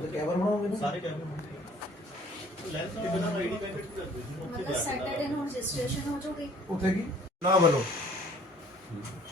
ਤੁਸੀਂ ਕੈਮਰਾ ਬਣਾਓਗੇ ਨਾ? ਸਾਰੇ ਕੈਮਰੇ ਲੈਂਸ ਦੇ ਬਿਨਾਂ ਆਈਡੀ ਵੈਲਿਡ ਕਰਦੇ ਸੀ ਉੱਥੇ ਮਤਲਬ ਸੈਟਰਡੇ ਨੂੰ ਰਜਿਸਟ੍ਰੇਸ਼ਨ ਹੋ ਜਾਊਗੀ। ਉੱਥੇ ਕੀ? ਨਾ ਵੱਲੋਂ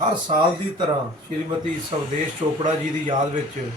ਹਰ ਸਾਲ ਦੀ ਤਰ੍ਹਾਂ ਸ਼੍ਰੀਮਤੀ ਸਵਦੇਸ਼ ਚੋਪੜਾ ਜੀ ਦੀ ਯਾਦ ਵਿੱਚ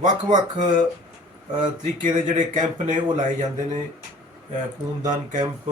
ਵੱਖ-ਵੱਖ ਤਰੀਕੇ ਦੇ ਜਿਹੜੇ ਕੈਂਪ ਨੇ ਉਹ ਲਾਏ ਜਾਂਦੇ ਨੇ। ਖੂਨਦਾਨ ਕੈਂਪ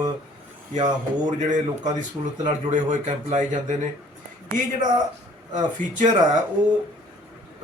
ਜਾਂ ਹੋਰ ਜਿਹੜੇ ਲੋਕਾਂ ਦੀ ਸਹੂਲਤ ਨਾਲ ਜੁੜੇ ਹੋਏ ਕੈਂਪ ਲਾਏ ਜਾਂਦੇ ਨੇ। ਇਹ ਜਿਹੜਾ ਫੀਚਰ ਆ ਉਹ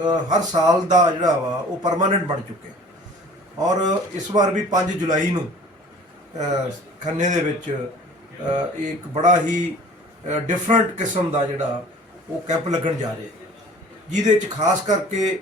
ਹਰ ਸਾਲ ਦਾ ਜਿਹੜਾ ਵਾ, ਉਹ ਪਰਮਾਨੈਂਟ ਬਣ ਚੁੱਕਿਆ। ਔਰ ਇਸ ਵਾਰ ਵੀ 5 ਜੁਲਾਈ ਨੂੰ ਖੰਨੇ ਦੇ ਵਿੱਚ ਇੱਕ ਬੜਾ ਹੀ ਡਿਫਰੈਂਟ ਕਿਸਮ ਦਾ ਜਿਹੜਾ, ਉਹ ਕੈਂਪ ਲੱਗਣ ਜਾ ਰਿਹਾ ਜਿਹਦੇ ਵਿੱਚ ਖਾਸ ਕਰਕੇ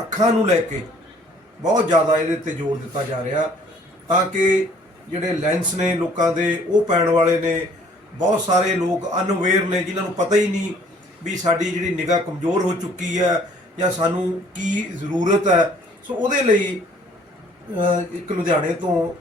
ਅੱਖਾਂ ਨੂੰ ਲੈ ਕੇ ਬਹੁਤ ਜ਼ਿਆਦਾ ਇਹਦੇ ਤੇ ਜ਼ੋਰ ਦਿੱਤਾ ਜਾ ਰਿਹਾ, ਤਾਂ ਕਿ ਜਿਹੜੇ ਲੈਂਸ ਨੇ ਲੋਕਾਂ ਦੇ, ਉਹ ਪੈਣ ਵਾਲੇ ਨੇ, ਬਹੁਤ ਸਾਰੇ ਲੋਕ ਅਨਅਵੇਅਰ ਨੇ, ਜਿਨ੍ਹਾਂ ਨੂੰ ਪਤਾ ਹੀ ਨਹੀਂ ਵੀ ਸਾਡੀ ਜਿਹੜੀ ਨਿਗਾਹ ਕਮਜ਼ੋਰ ਹੋ ਚੁੱਕੀ ਹੈ ਜਾਂ ਸਾਨੂੰ ਕੀ ਜ਼ਰੂਰਤ ਹੈ। ਸੋ ਉਹਦੇ ਲਈ ਇੱਕ ਲੁਧਿਆਣੇ ਤੋਂ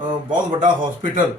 ਬਹੁਤ ਵੱਡਾ ਹਸਪੀਟਲ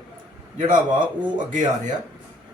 ਜਿਹੜਾ ਵਾ, ਉਹ ਅੱਗੇ ਆ ਰਿਹਾ।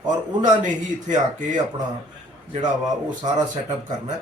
ਔਰ ਉਹਨਾਂ ਨੇ ਹੀ ਇੱਥੇ ਆ ਕੇ ਆਪਣਾ ਜਿਹੜਾ ਵਾ, ਉਹ ਸਾਰਾ ਸੈਟਅਪ ਕਰਨਾ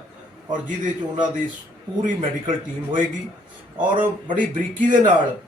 ਔਰ ਜਿਹਦੇ ਚ ਉਹਨਾਂ ਦੀ ਪੂਰੀ ਮੈਡੀਕਲ ਟੀਮ ਹੋਏਗੀ। ਔਰ ਬੜੀ ਬਰੀਕੀ ਦੇ ਨਾਲ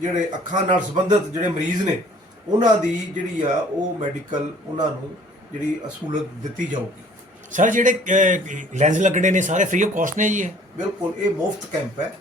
ਜਿਹੜੇ ਅੱਖਾਂ ਨਾਲ ਸੰਬੰਧਿਤ ਜਿਹੜੇ ਮਰੀਜ਼ ਨੇ, ਉਹਨਾਂ ਦੀ ਜਿਹੜੀ ਆ, ਉਹ ਮੈਡੀਕਲ ਉਹਨਾਂ ਨੂੰ ਜਿਹੜੀ ਅਸੂਲਤ ਦਿੱਤੀ ਜਾਊਗੀ। ਸਰ ਜਿਹੜੇ ਲੈਂਸ ਲੱਗਣੇ ਨੇ ਸਾਰੇ ਫ੍ਰੀ ਆਫ ਕਾਸਟ ਨੇ ਜੀ ਇਹ? ਬਿਲਕੁਲ ਇਹ ਮੁਫਤ ਕੈਂਪ ਹੈ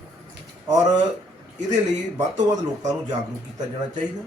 ਔਰ ਇਹਦੇ ਲਈ ਵੱਧ ਤੋਂ ਵੱਧ ਲੋਕਾਂ ਨੂੰ ਜਾਗਰੂਕ ਕੀਤਾ ਜਾਣਾ ਚਾਹੀਦਾ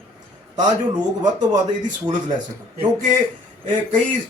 ਤਾਂ ਜੋ ਲੋਕ ਵੱਧ ਤੋਂ ਵੱਧ ਇਹਦੀ ਸਹੂਲਤ ਲੈ ਸਕਣ। ਕਿਉਂਕਿ ਇਹ ਕਈ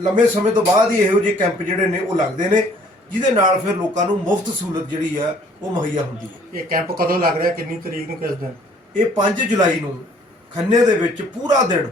ਲੰਮੇ ਸਮੇਂ ਤੋਂ ਬਾਅਦ ਹੀ ਇਹੋ ਜਿਹੇ ਕੈਂਪ ਜਿਹੜੇ ਨੇ ਉਹ ਲੱਗਦੇ ਨੇ ਜਿਹਦੇ ਨਾਲ ਫਿਰ ਲੋਕਾਂ ਨੂੰ ਮੁਫਤ ਸਹੂਲਤ ਜਿਹੜੀ ਆ ਉਹ ਮੁਹੱਈਆ ਹੁੰਦੀ ਹੈ। ਇਹ ਕੈਂਪ ਕਦੋਂ ਲੱਗ ਰਿਹਾ? ਕਿੰਨੀ ਤਰੀਕ ਨੂੰ ਕਿਸ ਦਿਨ? ਇਹ 5 ਜੁਲਾਈ ਨੂੰ ਖੰਨੇ ਦੇ ਵਿੱਚ ਪੂਰਾ ਦਿਨ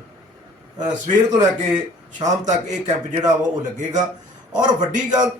ਸਵੇਰ ਤੋਂ ਲੈ ਕੇ ਸ਼ਾਮ ਤੱਕ ਇਹ ਕੈਂਪ ਜਿਹੜਾ ਵਾ ਉਹ ਲੱਗੇਗਾ। ਔਰ ਵੱਡੀ ਗੱਲ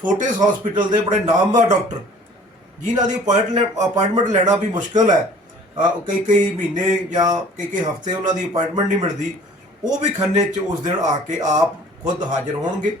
ਫੋਰਟਿਸ ਹਸਪੀਟਲ ਦੇ ਬੜੇ ਨਾਮਵਰ ਡਾਕਟਰ ਜਿਨ੍ਹਾਂ ਦੀ ਅਪਾਇੰਟਮੈਂਟ ਲੈਣਾ ਵੀ ਮੁਸ਼ਕਲ ਹੈ। ਕਈ ਕਈ ਮਹੀਨੇ ਜਾਂ ਕਈ ਕਈ ਹਫ਼ਤੇ ਉਹਨਾਂ ਦੀ ਅਪਾਇੰਟਮੈਂਟ ਨਹੀਂ ਮਿਲਦੀ। ਉਹ ਵੀ ਖੰਨੇ 'ਚ ਉਸ ਦਿਨ ਆ ਕੇ ਆਪ ਖੁਦ ਹਾਜ਼ਰ ਹੋਣਗੇ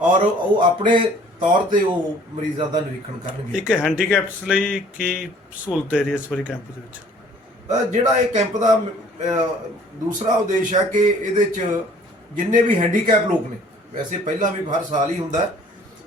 ਔਰ ਉਹ ਆਪਣੇ ਤੌਰ ਤੇ ਉਹ ਮਰੀਜ਼ਾਂ ਦਾ ਨਿਰੀਖਣ ਕਰਨਗੇ। ਇੱਕ ਹੈਂਡੀਕੈਪਸ ਲਈ ਕੀ ਸਹੂਲਤ ਹੈ ਇਸ ਵਾਰੀ ਕੈਂਪ ਦੇ ਵਿੱਚ? ਜਿਹੜਾ ਇਹ ਕੈਂਪ ਦਾ ਦੂਸਰਾ ਉਦੇਸ਼ ਹੈ ਕਿ ਇਹਦੇ ਚ ਜਿੰਨੇ ਵੀ ਹੈਂਡੀਕੈਪ ਲੋਕ ਨੇ, ਵੈਸੇ ਪਹਿਲਾਂ ਵੀ ਹਰ ਸਾਲ ਹੀ ਹੁੰਦਾ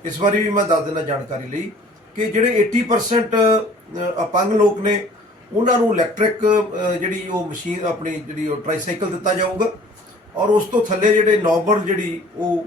ਇਸ ਵਾਰੀ ਵੀ ਮੈਂ ਦੱਸ ਦਿੰਦਾ ਜਾਣਕਾਰੀ ਲਈ ਕਿ ਜਿਹੜੇ 80% ਅਪੰਗ ਲੋਕ ਨੇ, ਉਹਨਾਂ ਨੂੰ ਇਲੈਕਟ੍ਰਿਕ ਜਿਹੜੀ ਉਹ ਮਸ਼ੀਨ ਆਪਣੀ ਜਿਹੜੀ ਉਹ ਟ੍ਰਾਈਸਾਈਕਲ ਦਿੱਤਾ ਜਾਊਗਾ ਔਰ ਉਸ ਤੋਂ ਥੱਲੇ ਜਿਹੜੇ ਨਾਰਮਲ ਜਿਹੜੀ ਉਹ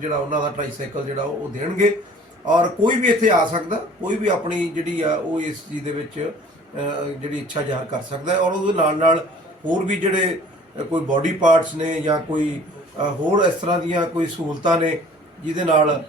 ਜਿਹੜਾ ਉਹਨਾਂ ਦਾ ਟ੍ਰਾਈਸਾਈਕਲ ਜਿਹੜਾ ਉਹ ਦੇਣਗੇ ਔਰ ਕੋਈ ਵੀ ਇੱਥੇ ਆ ਸਕਦਾ, ਕੋਈ ਵੀ ਆਪਣੀ ਜਿਹੜੀ ਆ ਉਹ ਇਸ ਚੀਜ਼ ਦੇ ਵਿੱਚ ਜਿਹੜੀ ਇੱਛਾ ਜ਼ਾਹਰ ਕਰ ਸਕਦਾ ਔਰ ਉਹਦੇ ਨਾਲ ਨਾਲ ਹੋਰ ਵੀ ਜਿਹੜੇ ਕੋਈ ਬਾਡੀ ਪਾਰਟਸ ਨੇ ਜਾਂ ਕੋਈ ਹੋਰ ਇਸ ਤਰ੍ਹਾਂ ਦੀਆਂ ਕੋਈ ਸਹੂਲਤਾਂ ਨੇ ਜਿਹਦੇ ਨਾਲ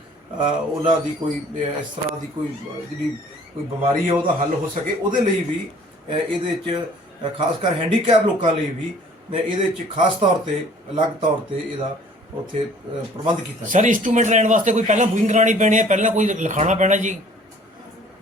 ਉਹਨਾਂ ਦੀ ਕੋਈ ਇਸ ਤਰ੍ਹਾਂ ਦੀ ਕੋਈ ਜਿਹੜੀ ਕੋਈ ਬਿਮਾਰੀ ਹੈ ਉਹਦਾ ਹੱਲ ਹੋ ਸਕੇ ਉਹਦੇ ਲਈ ਵੀ ਇਹਦੇ ਵਿੱਚ ਖਾਸ ਕਰ ਹੈਂਡੀਕੈਪ ਲੋਕਾਂ ਲਈ ਵੀ ਇਹਦੇ ਵਿੱਚ ਖਾਸ ਤੌਰ ਤੇ ਅਲੱਗ ਤੌਰ ਤੇ ਇਹਦਾ ਉੱਥੇ ਪ੍ਰਬੰਧ ਕੀਤਾ ਸਰ ਇੰਸਟਰੂਮੈਂਟ ਲੈਣ ਵਾਸਤੇ ਕੋਈ ਪਹਿਲਾਂ ਬੁਕਿੰਗ ਕਰਾਣੀ ਪੈਣੀ ਹੈ? ਪਹਿਲਾਂ ਕੋਈ ਲਿਖਾਣਾ ਪੈਣਾ ਜੀ?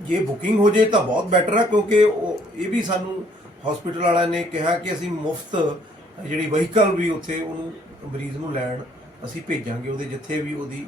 ਜੇ ਬੁਕਿੰਗ ਹੋ ਜੇ ਤਾਂ ਬਹੁਤ ਬੈਟਰ ਹੈ ਕਿਉਂਕਿ ਉਹ ਇਹ ਵੀ ਸਾਨੂੰ ਹਸਪੀਟਲ ਵਾਲਿਆਂ ਨੇ ਕਿਹਾ ਕਿ ਅਸੀਂ ਮੁਫਤ ਜਿਹੜੀ ਵਹੀਕਲ ਵੀ ਉੱਥੇ ਉਹਨੂੰ ਮਰੀਜ਼ ਨੂੰ ਲੈਣ ਅਸੀਂ ਭੇਜਾਂਗੇ ਉਹਦੇ ਜਿੱਥੇ ਵੀ ਉਹਦੀ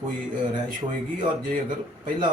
ਕੋਈ ਰੈਸ਼ ਹੋਏਗੀ ਔਰ ਜੇ ਅਗਰ ਪਹਿਲਾਂ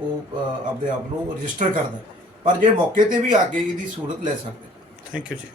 ਉਹ ਆਪਦੇ ਆਪ ਨੂੰ ਰਜਿਸਟਰ ਕਰਦਾ ਪਰ ਜੇ ਮੌਕੇ ਤੇ ਵੀ ਆ ਕੇ ਇਹਦੀ ਸਹੂਲਤ ਲੈ ਸਕਦੇ। ਥੈਂਕ ਯੂ ਜੀ।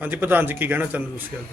ਹਾਂਜੀ ਪ੍ਰਧਾਨ ਜੀ ਕੀ ਕਹਿਣਾ ਚਾਹੁੰਦੇ ਤੁਸੀਂ ਅੱਜ?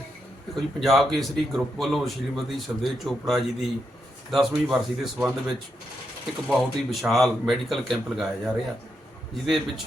ਦੇਖੋ ਜੀ ਪੰਜਾਬ ਕੇਸਰੀ ਗਰੁੱਪ ਵੱਲੋਂ ਸ਼੍ਰੀਮਤੀ ਸਰਦੇਵ ਚੋਪੜਾ ਜੀ ਦੀ 10ਵੀਂ ਵਰਸੀ ਦੇ ਸੰਬੰਧ ਵਿੱਚ ਇੱਕ ਬਹੁਤ ਹੀ ਵਿਸ਼ਾਲ ਮੈਡੀਕਲ ਕੈਂਪ ਲਗਾਇਆ ਜਾ ਰਿਹਾ ਜਿਹਦੇ ਵਿੱਚ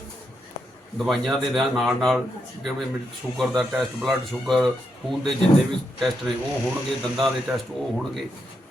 ਦਵਾਈਆਂ ਦੇ ਨਾਲ ਨਾਲ ਜਿਵੇਂ ਸ਼ੂਗਰ ਦਾ ਟੈਸਟ, ਬਲੱਡ ਸ਼ੂਗਰ, ਖੂਨ ਦੇ ਜਿੰਨੇ ਵੀ ਟੈਸਟ ਨੇ, ਉਹ ਹੋਣਗੇ, ਦੰਦਾਂ ਦੇ ਟੈਸਟ ਉਹ ਹੋਣਗੇ।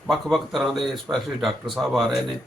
ਵੱਖ-ਵੱਖ ਤਰ੍ਹਾਂ ਦੇ ਸਪੈਸ਼ਲਿਸਟ ਡਾਕਟਰ ਸਾਹਿਬ ਆ ਰਹੇ ਨੇ।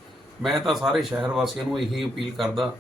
ਮੈਂ ਤਾਂ ਸਾਰੇ ਸ਼ਹਿਰ ਵਾਸੀਆਂ ਨੂੰ ਇਹੀ ਅਪੀਲ ਕਰਦਾ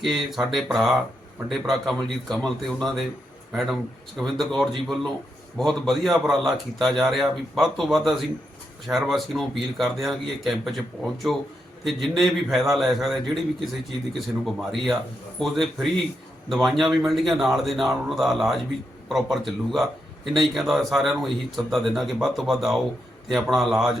ਕਿ ਸਾਡੇ ਭਰਾ, ਵੱਡੇ ਭਰਾ ਕਮਲਜੀਤ ਕਮਲ ਤੇ ਉਹਨਾਂ ਦੇ ਮੈਡਮ ਸੁਖਵਿੰਦਰ ਕੌਰ ਜੀ ਵੱਲੋਂ ਬਹੁਤ ਵਧੀਆ ਉਪਰਾਲਾ ਕੀਤਾ ਜਾ ਰਿਹਾ ਵੀ ਵੱਧ ਤੋਂ ਵੱਧ ਅਸੀਂ ਸ਼ਹਿਰ ਵਾਸੀਆਂ ਨੂੰ ਅਪੀਲ ਕਰਦੇ ਹਾਂ ਕਿ ਇਹ ਕੈਂਪ 'ਚ ਪਹੁੰਚੋ ਤੇ ਜਿੰਨੇ ਵੀ ਫਾਇਦਾ ਲੈ ਸਕਦੇ, ਜਿਹੜੀ ਵੀ ਕਿਸੇ ਚੀਜ਼ ਦੀ ਕਿਸੇ ਨੂੰ ਬਿਮਾਰੀ ਆ ਉਹਦੇ ਫ੍ਰੀ ਦਵਾਈਆਂ ਵੀ ਮਿਲਣਗੀਆਂ ਨਾਲ ਦੇ ਨਾਲ ਉਹਨਾਂ ਦਾ ਇਲਾਜ ਵੀ ਪ੍ਰੋਪਰ ਚੱਲੂਗਾ। ਇੰਨਾ ਹੀ ਕਹਿੰਦਾ ਸਾਰਿਆਂ ਨੂੰ ਇਹੀ ਸੱਦਾ ਦੇਣਾ ਕਿ ਵੱਧ ਤੋਂ ਵੱਧ ਆਓ ਤੇ ਆਪਣਾ ਇਲਾਜ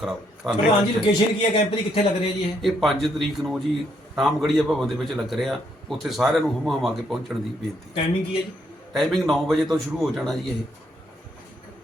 ਕਰਾਓ। ਪ੍ਰਧਾਨ ਜੀ। ਲੋਕੇਸ਼ਨ ਕੀ ਹੈ? ਕੈਂਪ ਦੀ ਕਿੱਥੇ ਲੱਗ ਰਹੀ ਜੀ ਇਹ? ਇਹ 5 ਤਰੀਕ ਨੂੰ ਜੀ ਰਾਮਗੜੀਆ ਭਵਨ ਦੇ ਵਿੱਚ ਲੱਗ ਰਿਹਾ। ਉੱਥੇ ਸਾਰਿਆਂ ਨੂੰ ਹਮ ਹਮਾ ਕੇ ਪਹੁੰਚਣ ਦੀ ਬੇਨਤੀ। ਟਾਈਮਿੰਗ ਕੀ ਹੈ ਜੀ? ਟਾਈਮਿੰਗ 9 ਵਜੇ ਤੋਂ ਸ਼ੁਰੂ ਹੋ ਜਾਣਾ ਜੀ ਇਹ।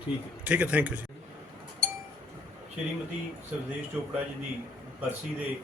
ਠੀਕ ਹੈ। ਥੈਂਕ ਯੂ ਜੀ। ਸ਼੍ਰੀਮਤੀ ਸਰਦੇਸ਼ ਚੋਪੜਾ ਜੀ ਦੀ ਬਰਸੀ ਦੇ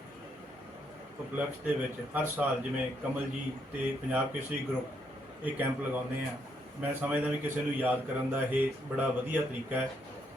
ਉਪਲਕਸ਼ ਦੇ ਵਿੱਚ ਹਰ ਸਾਲ ਜਿਵੇਂ ਕਮਲ ਜੀ ਤੇ ਪੰਜਾਬ ਕੇਸਰੀ ਗਰੁੱਪ ਇਹ ਕੈਂਪ ਲਗਾਉਂਦੇ ਆ। ਮੈਂ ਸਮਝਦਾ ਵੀ ਕਿਸੇ ਨੂੰ ਯਾਦ ਕਰਨ ਦਾ ਇਹ ਬੜਾ ਵਧੀਆ ਤਰੀਕਾ ਹੈ,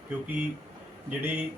ਕਿਉਂਕਿ ਜਿਹੜੀ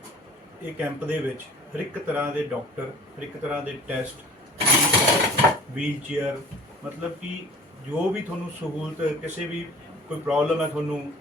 ਇਹ ਕੈਂਪ ਦੇ ਵਿੱਚ ਹਰ ਇੱਕ ਤਰ੍ਹਾਂ ਦੇ ਡਾਕਟਰ ਹਰ ਇੱਕ ਤਰ੍ਹਾਂ ਦੇ ਟੈਸਟ ਵੀਲ ਚੇਅਰ ਮਤਲਬ ਕਿ ਜੋ ਵੀ ਤੁਹਾਨੂੰ ਸਹੂਲਤ, ਕਿਸੇ ਵੀ ਕੋਈ ਪ੍ਰੋਬਲਮ ਹੈ ਤੁਹਾਨੂੰ,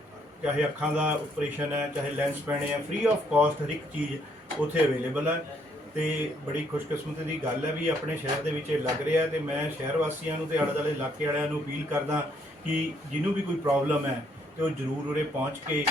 ਚਾਹੇ ਅੱਖਾਂ ਦਾ ਆਪਰੇਸ਼ਨ ਹੈ, ਚਾਹੇ ਲੈਂਸ ਪੈਣੇ ਆ ਫ੍ਰੀ ਆਫ ਕਾਸਟ ਹਰ ਇੱਕ ਚੀਜ਼ ਉੱਥੇ ਅਵੇਲੇਬਲ ਹੈ। ਤੇ ਬੜੀ ਖੁਸ਼ਕਿਸਮਤੀ ਦੀ ਗੱਲ ਹੈ ਵੀ ਆਪਣੇ ਸ਼ਹਿਰ ਦੇ ਵਿੱਚ ਇਹ ਲੱਗ ਰਿਹਾ ਤੇ ਮੈਂ ਸ਼ਹਿਰ ਵਾਸੀਆਂ ਨੂੰ ਤੇ ਆਲੇ ਦੁਆਲੇ ਇਲਾਕੇ ਵਾਲਿਆਂ ਨੂੰ ਅਪੀਲ ਕਰਦਾ ਕਿ ਜਿਹਨੂੰ ਵੀ ਕੋਈ ਪ੍ਰੋਬਲਮ ਹੈ ਤੇ ਉਹ ਜ਼ਰੂਰ ਉਰੇ ਪਹੁੰਚ ਕੇ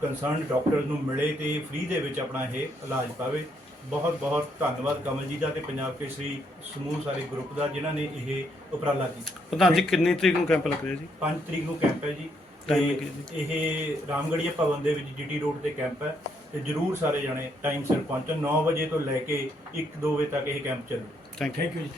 ਕੰਸਰਨਡ ਡਾਕਟਰ ਨੂੰ ਮਿਲੇ ਤੇ ਫ੍ਰੀ ਦੇ ਵਿੱਚ ਆਪਣਾ ਇਹ ਇਲਾਜ ਪਾਵੇ। ਬਹੁਤ ਬਹੁਤ ਧੰਨਵਾਦ ਕਮਲ ਜੀ ਦਾ ਤੇ ਪੰਜਾਬ ਕੇਸਰੀ ਸਮੂਹ ਸਾਰੇ ਗਰੁੱਪ ਦਾ ਜਿਨ੍ਹਾਂ ਨੇ ਇਹ ਉਪਰਾਲਾ ਕੀਤਾ। ਪ੍ਰਧਾਨ ਜੀ ਕਿੰਨੀ ਤਰੀਕ ਨੂੰ ਕੈਂਪ ਲੱਗ ਰਿਹਾ ਜੀ? 5 ਤਰੀਕ ਨੂੰ ਕੈਂਪ ਹੈ ਜੀ ਤੇ ਇਹ ਰਾਮਗੜੀਆ ਭਵਨ ਦੇ ਵਿੱਚ ਜੀਟੀ ਰੋਡ ਤੇ ਕੈਂਪ ਹੈ। ਤੇ ਜਰੂਰ ਸਾਰੇ ਜਾਣੇ ਟਾਈਮ ਸਿਰ ਪਹੁੰਚਣ 9 ਵਜੇ ਤੋਂ ਲੈ ਕੇ 1 2 ਵਜੇ ਤੱਕ ਇਹ ਕੈਂਪ ਚੱਲੂ। ਥੈਂਕ ਯੂ ਜੀ।